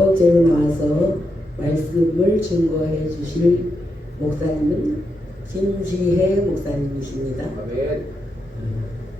번째로 나와서 말씀을 증거해 주실 목사님은 김지혜 목사님이십니다. 아멘.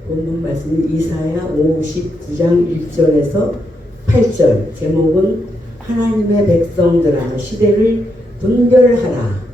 본문 말씀 이사야 59장 1절에서 8절 제목은 하나님의 백성들아 시대를 분별하라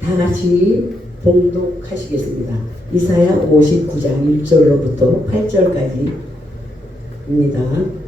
다 같이 봉독하시겠습니다. 이사야 59장 1절로부터 8절까지입니다.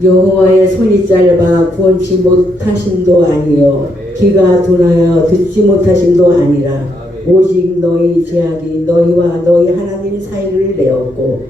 여호와의 손이 짧아 구원치 못하심도 아니요. 귀가 둔하여 듣지 못하심도 아니라 오직 너희 제약이 너희와 너희 하나님 사이를 내었고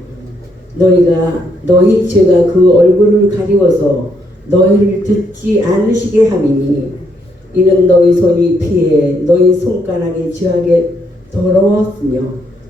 너희가 너희 죄가 그 얼굴을 가리워서 너희를 듣지 않으시게 함이니 이는 너희 손이 피해 너희 손가락이 죄악에 더러웠으며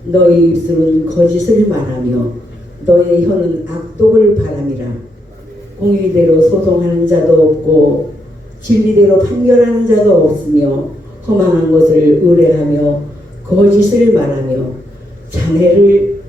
너희 입술은 거짓을 말하며 너희 혀는 악독을 바람이라 공의대로 소송하는 자도 없고 진리대로 판결하는 자도 없으며 허망한 것을 의뢰하며 거짓을 말하며 자네를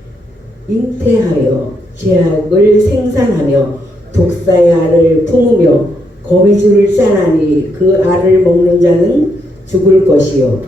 잉태하여 제약을 생산하며 독사의 알을 품으며 거미줄을 짜나니 그 알을 먹는 자는 죽을 것이요.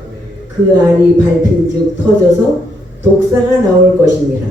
그 알이 밟힌즉 터져서 독사가 나올 것이니라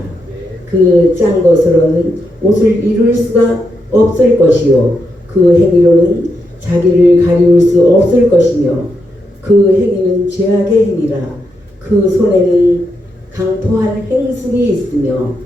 그 짠 것으로는 옷을 이룰 수가 없을 것이요. 그 행위로는 자기를 가리울 수 없을 것이며 그 행위는 죄악의 행위라. 그 손에는 강포할 행술이 있으며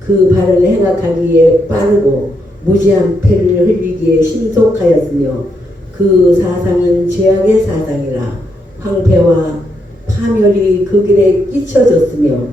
그 발은 행악하기에 빠르고 무지한 패를 흘리기에 신속하였으며 그 사상은 죄악의 사상이라. 황폐와 파멸이 그 길에 끼쳐졌으며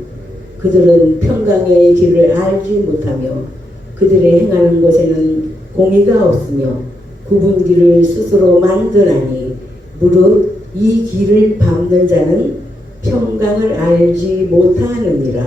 그들은 평강의 길을 알지 못하며 그들의 행하는 곳에는 공의가 없으며 굽은 길을 스스로 만드나니 무릇 이 길을 밟는 자는 평강을 알지 못하느니라.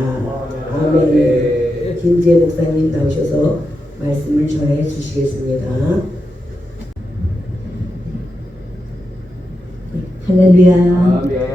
아멘. 김지혜 목사님 나오셔서 말씀을 전해 주시겠습니다. 할렐루야. 아멘.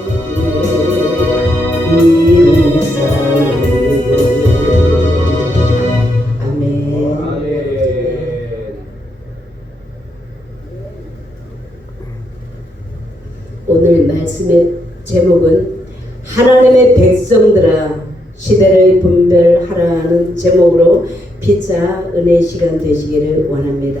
제목은 하나님의 백성들아 시대를 분별하라는 제목으로 피자 은혜 시간 되시기를 원합니다.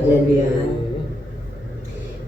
할렐루야.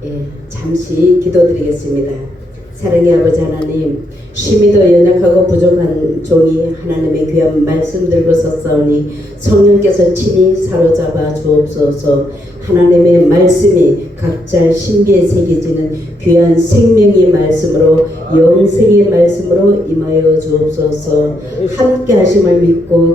예, 잠시 기도드리겠습니다. 사랑의 아버지 하나님, 쉼이 더 연약하고 부족한 종이 하나님의 귀한 말씀 들고 섰사오니 성령께서 친히 사로잡아 주옵소서 하나님의 말씀이 각자 신비에 새겨지는 귀한 생명의 말씀으로 영생의 말씀으로 임하여 주옵소서 함께 하심을 믿고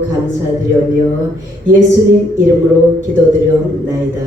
감사드려며 예수님 이름으로 기도드려옵나이다.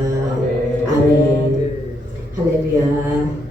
아멘. 할렐루야.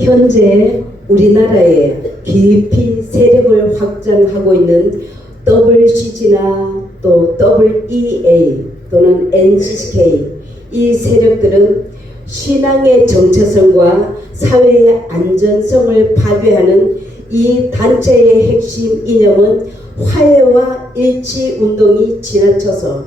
예. 현재 우리나라에 깊이 세력을 확장하고 있는 WCG나 또 WEA 또는 NCK 이 세력들은 신앙의 정체성과 사회의 안전성을 파괴하는 이 단체의 핵심 이념은 화해와 일치 운동이 지나쳐서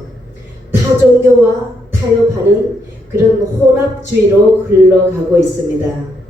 타종교와 타협하는 그런 혼합주의로 흘러가고 있습니다.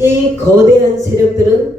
이 거대한 세력들은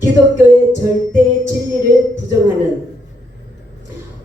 기독교의 절대 진리를 부정하는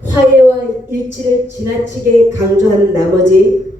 화해와 일치를 지나치게 강조한 나머지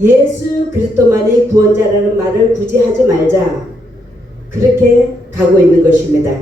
예수 그리스도만이 구원자라는 말을 굳이 하지 말자 그렇게 가고 있는 것입니다.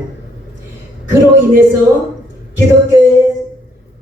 그로 인해서 기독교의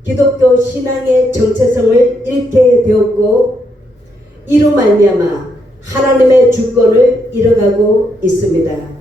기독교 신앙의 정체성을 잃게 되었고 이로 말미암아 하나님의 주권을 잃어가고 있습니다.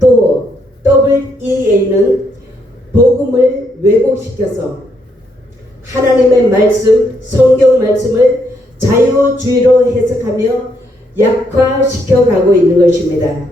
또 WEA는 복음을 왜곡시켜서 하나님의 말씀, 성경 말씀을 자유주의로 해석하며 약화시켜 가고 있는 것입니다.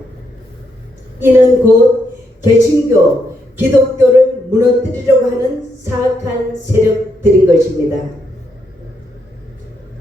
이는 곧 개신교, 기독교를 무너뜨리려고 하는 사악한 세력들인 것입니다.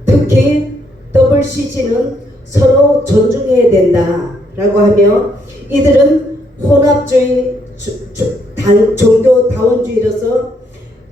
특히 WCG는 서로 존중해야 된다라고 하며 이들은 혼합주의 주- 주- 단- 종교 다원주의로서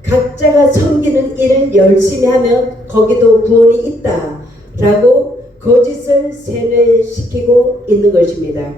각자가 섬기는 일을 열심히 하면 거기도 구원이 있다라고 거짓을 세뇌시키고 있는 것입니다.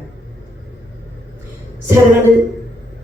사랑하는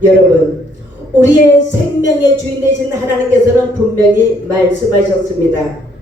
여러분, 우리의 생명의 주인 되신 하나님께서는 분명히 말씀하셨습니다.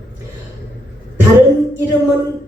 다른 이름은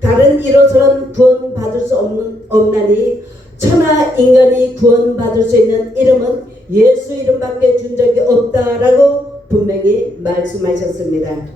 다른 이로서는 구원 받을 수 없는 없나니 천하 인간이 구원 받을 수 있는 이름은 예수 이름밖에 준 적이 없다라고 분명히 말씀하셨습니다.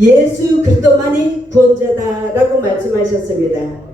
예수 그리스도만이 구원자다라고 말씀하셨습니다.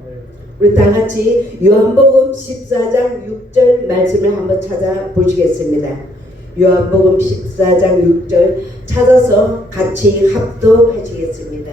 우리 다 같이 요한복음 14장 6절 말씀을 한번 찾아보시겠습니다. 요한복음 14장 6절 찾아서 같이 합독하시겠습니다.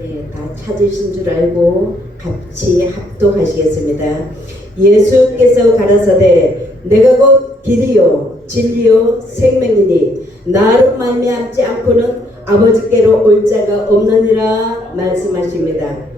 예, 다 찾으신 줄 알고 같이 합독하시겠습니다. 예수께서 가라사대 내가 곧 길이요 진리요 생명이니 나로 말미암지 않고는 아버지께로 올 자가 없느니라 말씀하십니다.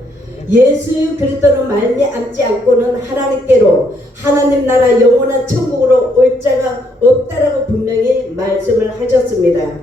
예수 그리스도로 말미암지 않고는 하나님께로 하나님 나라 영원한 천국으로 올 자가 없다라고 분명히 말씀을 하셨습니다.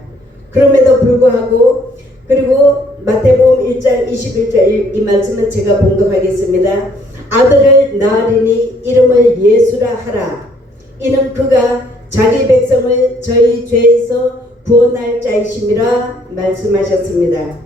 그럼에도 불구하고 그리고 마태복음 1장 21절 이 말씀은 제가 봉독하겠습니다. 아들을 낳으리니 이름을 예수라 하라. 이는 그가 자기 백성을 저희 죄에서 구원할 자이심이라 말씀하셨습니다.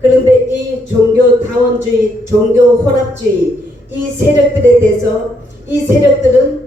그런데 이 종교 다원주의, 종교 혼합주의 이 세력들에 대해서 이 세력들은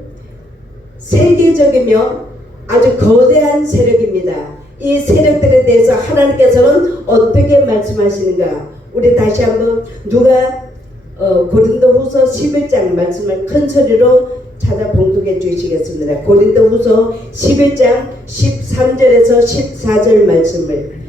세계적이며 아주 거대한 세력입니다. 이 세력들에 대해서 하나님께서는 어떻게 말씀하시는가? 우리 다시 한번 누가 어, 고린도 후서 11장 말씀을 큰 소리로 찾아 봉독해 주시겠습니다. 고린도후서 11장 13절에서 14절 말씀을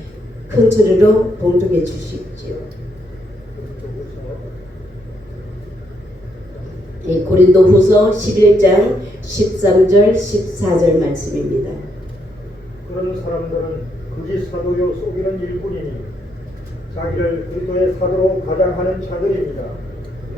큰 소리로 봉독해 주십시오. 이 고린도후서 11장 13절 14절 말씀입니다. 그런 사람들은 그지 사도요 속이는 일꾼이니 자기를 그리스도의 사도로 가장하는 자들입니다.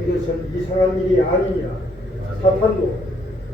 이것은 이상한 일이 아니니라. 사탄도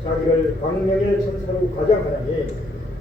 자기를 광명의 천사로 가장하나니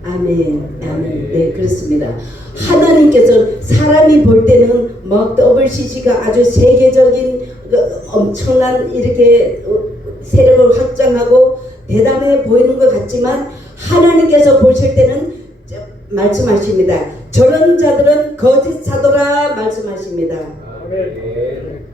아멘, 아멘. 네, 그렇습니다. 하나님께서 사람이 볼 때는 뭐 WCC가 아주 세계적인 그 엄청난 이렇게 어, 세력을 확장하고 대단해 보이는 것 같지만 하나님께서 보실 때는 저- 말씀하십니다. 저런 자들은 거짓 사도라 말씀하십니다. 아멘.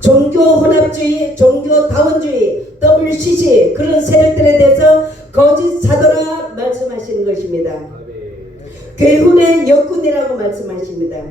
종교 혼합주의, 종교 다원주의, WCC 그런 세력들에 대해서 거짓 사도라 말씀하시는 것입니다. 괴훈의 역군이라고 말씀하십니다.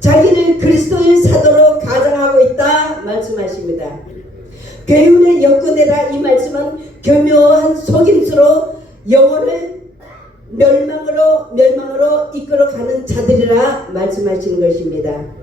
자기를 그리스도의 사도로 가장하고 있다 말씀하십니다. 괴훈의 역군이라 이 말씀은 교묘한 속임수로 영혼을 멸망으로 멸망으로 이끌어가는 자들이라 말씀하시는 것입니다.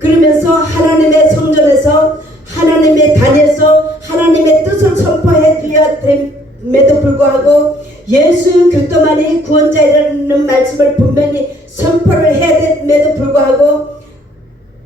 그러면서 하나님의 성전에서 하나님의 단에서 하나님의 뜻을 선포해 드려야 됨에도 불구하고 예수 그리스도만이 구원자라는 말씀을 분명히 선포를 해야 됨에도 불구하고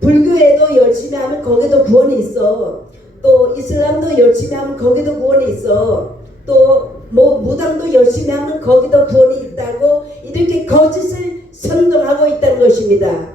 불교에도 열심히 하면 거기도 구원이 있어. 또 이슬람도 열심히 하면 거기도 구원이 있어. 또 뭐 무당도 열심히 하면 거기도 구원이 있다고 이렇게 거짓을 선동하고 있다는 것입니다.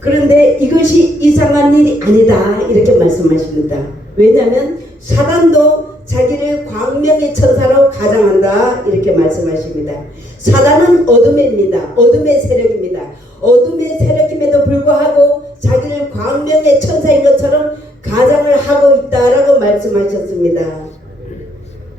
그런데 이것이 이상한 일이 아니다 이렇게 말씀하십니다. 왜냐하면 사단도 자기를 광명의 천사로 가장한다 이렇게 말씀하십니다. 사단은 어둠입니다. 어둠의 세력입니다. 어둠의 세력임에도 불구하고 자기를 광명의 천사인 것처럼 가장을 하고 있다라고 말씀하셨습니다.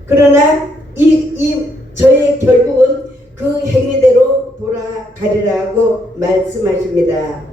그러나 이, 이 저의 결국은 그 행위대로 돌아가리라고 말씀하십니다.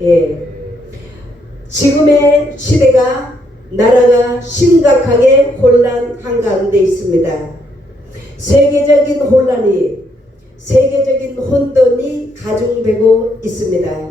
예. 지금의 시대가 나라가 심각하게 혼란 한 가운데 있습니다. 세계적인 혼란이 세계적인 혼돈이 가중되고 있습니다.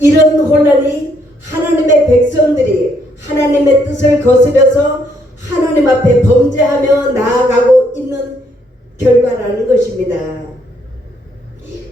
이런 혼란이 하나님의 백성들이 하나님의 뜻을 거스려서 하나님 앞에 범죄하며 나아가고 있는 결과라는 것입니다.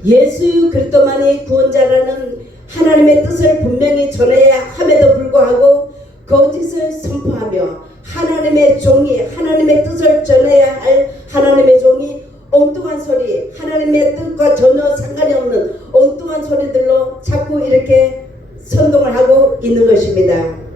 예수 그리스도만이 구원자라는 하나님의 뜻을 분명히 전해야 함에도 불구하고 거짓을 선포하며 하나님의 종이 하나님의 뜻을 전해야 할 하나님의 종이 엉뚱한 소리 하나님의 뜻과 전혀 상관이 없는 엉뚱한 소리들로 자꾸 이렇게 선동을 하고 있는 것입니다.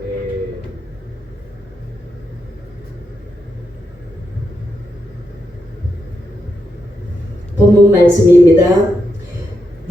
본문 말씀입니다.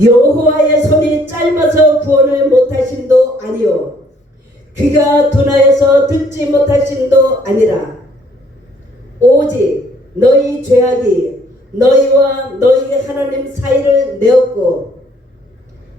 여호와의 손이 짧아서 구원을 못하심도 아니요 귀가 둔하여서 듣지 못하심도 아니라 오직 너희 죄악이 너희와 너희 하나님 사이를 내었고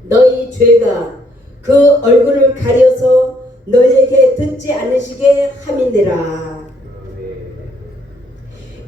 너희 죄가 그 얼굴을 가려서 너희에게 듣지 않으시게 함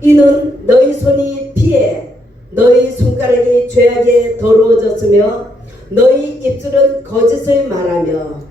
이는 너희 손이 피해 너희 손가락이 죄악에 더러워졌으며 너희 입술은 거짓을 말하며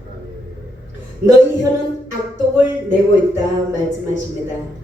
너희 혀는 악독을 내고 있다 말씀하십니다.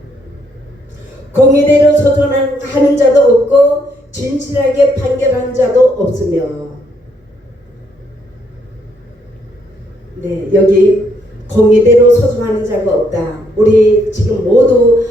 공의대로 소전하는 자도 없고 진실하게 판결하는 자도 없으며 네 여기 공의대로 소송하는 자가 없다. 우리 지금 모두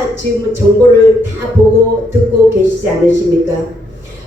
다 지금 정보를 다 보고 듣고 계시지 않으십니까?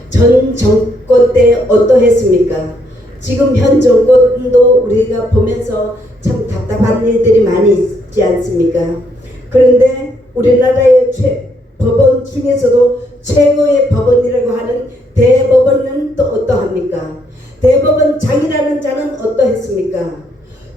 전 정권 때 어떠했습니까? 지금 현 정권도 우리가 보면서 참 답답한 일들이 많이 있지 않습니까? 그런데 우리나라의 최, 법원 중에서도 최고의 법원이라고 하는 대법원은 또 어떠합니까? 대법원 장이라는 자는 어떠했습니까?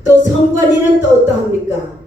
또 선관위는 또 어떠합니까?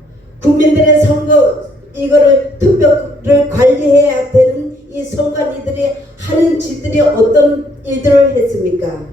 국민들의 선거 이거를 투표를 관리해야 되는 이 선관위들이 하는 짓들이 어떤 일들을 했습니까?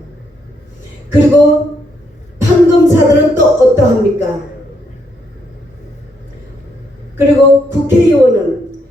그리고 판검사들은 또 어떠합니까? 그리고 국회의원은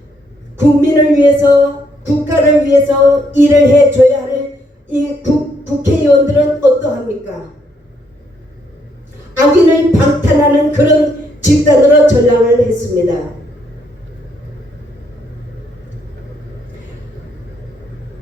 국민을 위해서 국가를 위해서 일을 해줘야 하는 이 국, 국회의원들은 어떠합니까? 악인을 방탄하는 그런 집단으로 전락을 했습니다.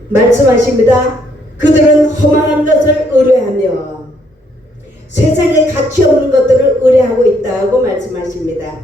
말씀하십니다. 그들은 허망한 것을 의뢰하며 세상에 가치 없는 것들을 의뢰하고 있다고 말씀하십니다.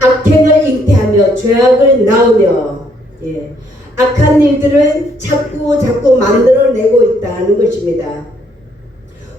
악행을 잉태하며 죄악을 낳으며 예, 악한 일들을 자꾸 자꾸 만들어내고 있다는 것입니다.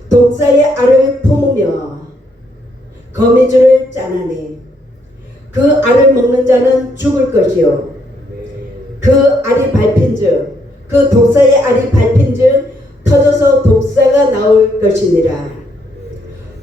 독사의 알을 품으며 거미줄을 짜나니 그 알을 먹는 자는 죽을 것이요 그 알이 밟힌즉 그 독사의 알이 밟힌즉 터져서 독사가 나올 것이니라.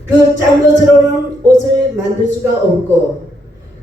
그 짠 것으로는 옷을 만들 수가 없고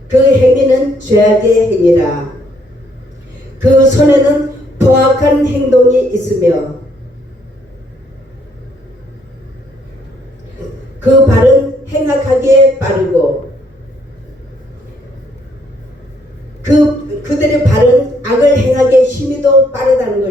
그 행위는 죄악의 행위라. 그 손에는 포악한 행동이 있으며 그 발은 행악하기에 빠르고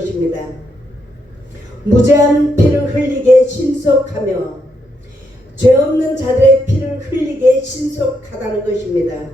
것입니다. 무죄한 피를 흘리게 신속하며 죄 없는 자들의 피를 흘리게 신속하다는 것입니다.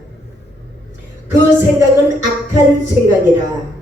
그 생각은 악한 생각이라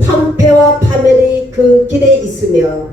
황폐와 파멸이 그 길에 있으며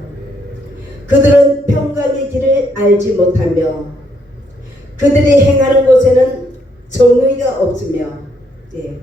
그들은 평강의 길을 알지 못하며 그들이 행하는 곳에는 정의가 없으며 예.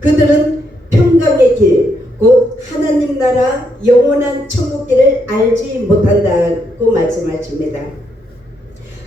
그들은 평강의 길, 곧 하 나라 영원한 천국 길을 알지 못한다고 말씀하십니다.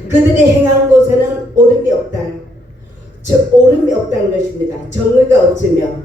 그들이 행한 곳에는 오름이 없다. 즉 오름이 없다는 것입니다. 정의가 없으며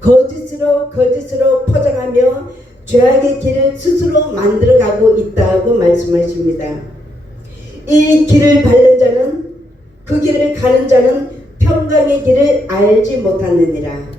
거짓으로 거짓으로 포장하며 죄악의 길을 스스로 만들어가고 있다고 말씀하십니다. 이 길을 밟는 자는 그 길을 가는 자는 평강의 길을 알지 못하느니라.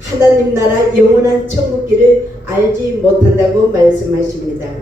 하나님 나라 영원한 천국 길을 알지 못한다고 말씀하십니다.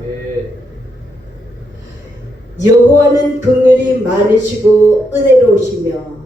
여호와는 긍휼이 많으시고 은혜로우시며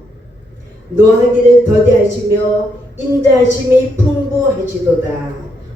노하기를 더디하시며 인자하심이 풍부하시도다.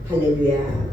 할렐루야.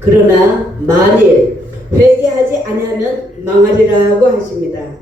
그러나 만일 회개하지 아니하면 망하리라고 하십니다.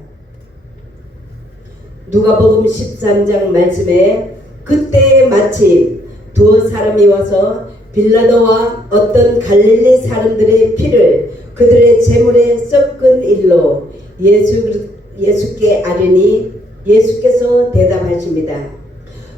누가복음 13장 말씀에 그때 마침 두 사람이 와서 빌라도와 어떤 갈릴리 사람들의 피를 그들의 재물에 섞은 일로 예수 예수께 아뢰니 예수께서 대답하십니다.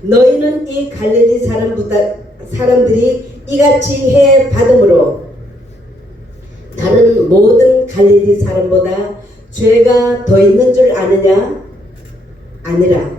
너희는 이 갈릴리 사람보다 사람들이 이같이 해 받음으로 다른 모든 갈릴리 사람보다 죄가 더 있는 줄 아느냐? 아니라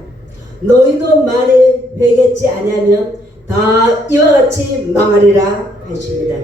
너희도 만일 회개치 아니하면 다 이와 같이 망하리라 하십니다.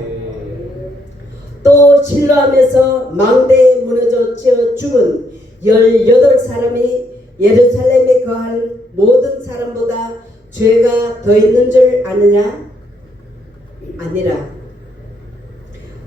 또 신로하면서 망대에 무너져 찌어 죽은 열여덟 사람이 예루살렘에 거한 모든 사람보다 죄가 더 있는 줄 아느냐? 아니라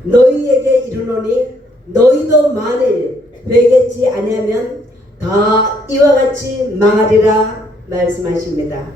너희에게 이르노니 너희도 만일 회개치 아니하면 다 이와 같이 망하리라 말씀하십니다.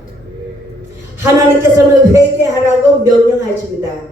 하나님께서는 회개하라고 명령하십니다.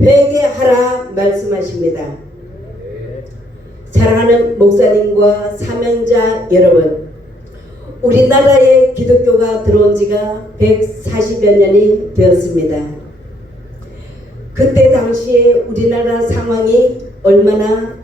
회개하라 말씀하십니다. 사랑하는 목사님과 사명자 여러분, 우리나라에 기독교가 들어온 지가 140여 년이 되었습니다. 그때 당시에 우리나라 상황이 얼마나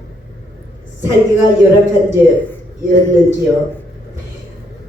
살기가 열악한지였는지요.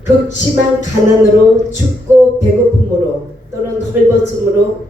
극심한 가난으로 춥고 배고픔으로 또는 헐벗음으로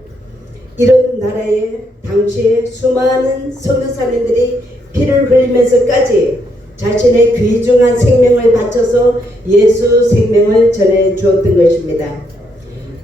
이런 나라에 당시에 수많은 선교사님들이 피를 흘리면서까지 자신의 귀중한 생명을 바쳐서 예수 생명을 전해 주었던 것입니다.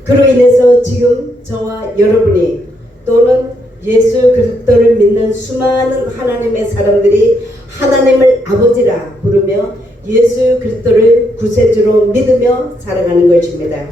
그로 인해서 지금 저와 여러분이 또는 예수 그리스도를 믿는 수많은 하나님의 사람들이 하나님을 아버지라 부르며 예수 그리스도를 구세주로 믿으며 살아가는 것입니다.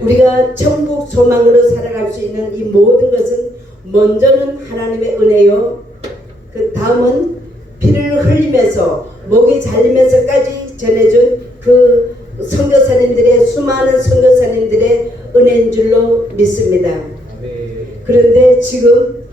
우리가 천국 소망으로 살아갈 수 있는 이 모든 것은 먼저는 하나님의 은혜요. 그 다음은 피를 흘리면서 목이 잘리면서까지 전해준 그 선교사님들의 수많은 선교사님들의 은혜인 줄로 믿습니다. 그런데 지금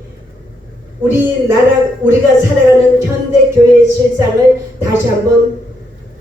우리나라 우리가 살아가는 현대 교회의 실상을 다시 한번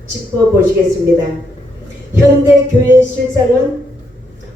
짚어 보시겠습니다. 현대 교회의 실상은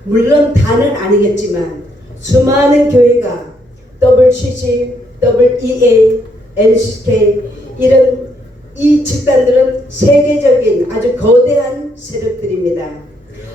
물론 다는 아니겠지만 수많은 교회가 WCC, WEA, NCK 이런 이 집단들은 세계적인 아주 거대한 세력들입니다.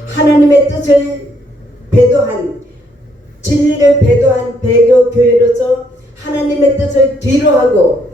하나님의 뜻을 배도한 진리를 배도한 배교 교회로서 하나님의 뜻을 뒤로하고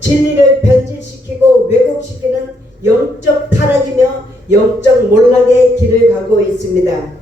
진리를 변질시키고 왜곡시키는 영적 타락이며 영적 몰락의 길을 가고 있습니다.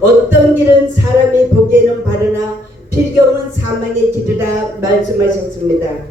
어떤 길은 사람이 보기에는 바르나 필경은 사망의 길이라 말씀하셨습니다.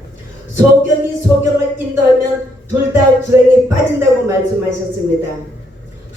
소경이 소경을 인도하면 둘다 구덩이 빠진다고 말씀하셨습니다.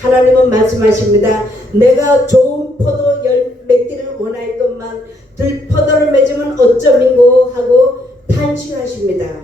하나님은 말씀하십니다. 내가 좋은 포도 열 맺기를 원하였건만 들 포도를 맺으면 어쩌민고 하고 탄식하십니다.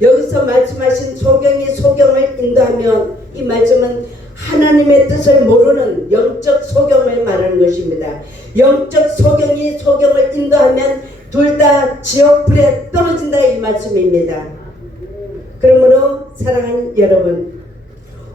여기서 말씀하신 소경이 소경을 인도하면 이 말씀은 하나님의 뜻을 모르는 영적 소경을 말하는 것입니다. 영적 소경이 소경을 인도하면 둘 다 지옥불에 떨어진다 이 말씀입니다. 그러므로 사랑하는 여러분,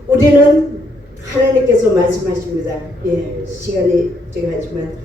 우리는 하나님께서 말씀하십니다. 예, 시간이 제가 하지만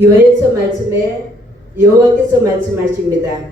요엘서 말씀에 여호와께서 말씀하십니다.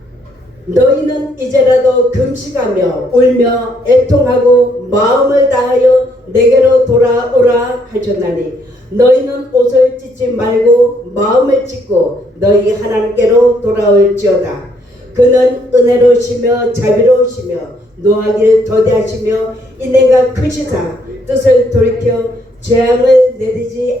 너희는 이제라도 금식하며 울며 애통하고 마음을 다하여 내게로 돌아오라 하셨나니 너희는 옷을 찢지 말고 마음을 찢고 너희 하나님께로 돌아올지어다 그는 은혜로우시며 자비로우시며 노하기를 더디하시며 인내가 크시사 뜻을 돌이켜 재앙을 내리지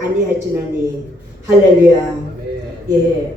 아니하시나니 할렐루야 예.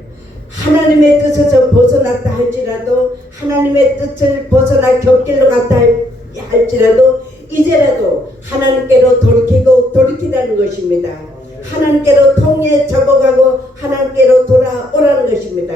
하나님의 뜻에서 벗어났다 할지라도 하나님의 뜻을 벗어나 곁길로 갔다 할- 할지라도 이제라도 하나님께로 돌이키고 돌이키라는 것입니다. 하나님께로 통해 접어가고 하나님께로 돌아오라는 것입니다.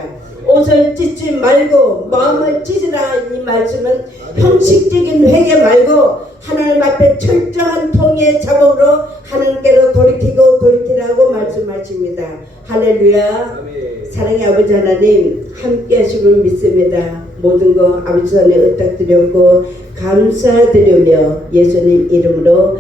옷을 찢지 말고 마음을 찢으라 이 말씀은 형식적인 회개 말고 하나님 앞에 철저한 통해 작업으로 하나님께로 돌이키고 돌이키라고 말씀하십니다. 할렐루야. 사랑의 아버지 하나님 함께 하심을 믿습니다. 모든 거 아버지 손에 의탁드렸고 감사드리며 예수님 이름으로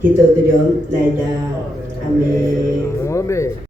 기도드렸나이다. 아멘. 아멘.